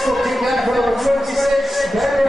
successful team member number 26,